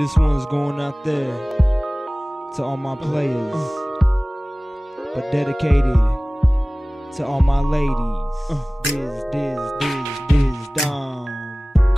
This one's going out there to all my players, but dedicated to all my ladies. Diz, diz, diz, diz, dom.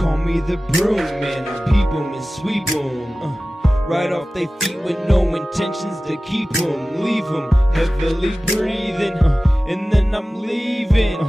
Call me the broom man, I peep 'em and sweep 'em. Uh, right off they feet with no intentions to keep 'em. Leave 'em heavily breathing, uh, and then I'm leaving.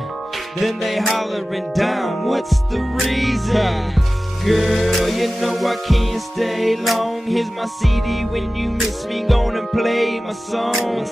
Then they hollering down, what's the reason? Girl, you know I can't stay long. Here's my CD when you miss me, gonna play my song.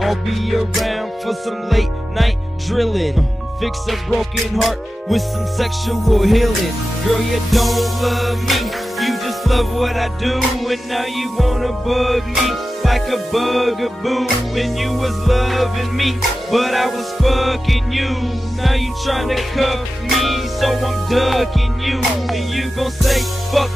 I'll be around for some late night drilling. Fix a broken heart with some sexual healing. Girl, you don't love me, you just love what I do. And now you wanna bug me like a bugaboo. When you was loving me, but I was fucking you. Now you tryna cuff me, so I'm ducking you. And you gon' say, fuck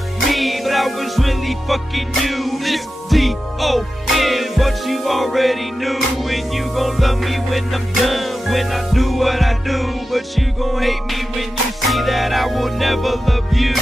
fucking you. This D-O-M, but you already knew. And you gon' love me when I'm done, when I do what I do. But you gon' hate me when you see that I will never love you,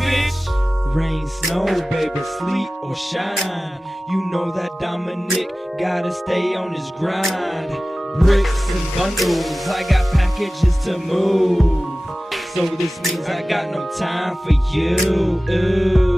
bitch. Rain, snow, baby, sleet or shine. You know that Dominic gotta stay on his grind. Bricks and bundles, I got packages to move. So this means I got no time for you. Ooh.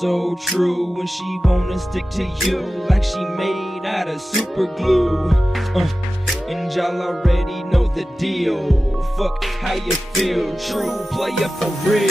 So true when she wanna stick to you like she made out of super glue. Uh, and y'all already know the deal. Fuck how you feel, true player for real.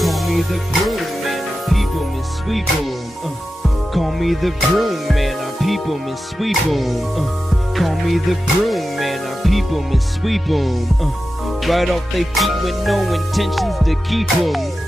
Call me the broom man, I peep 'em and sweep 'em. Uh, call me the broom man, I peep 'em and sweep 'em. Uh, call me the broom man, I peep 'em and sweep 'em. Uh, right off they feet with no intentions to keep 'em.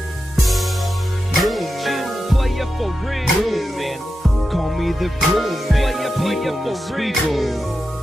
Player for real. Broom man, call me the broom man, 'em and sweep 'em.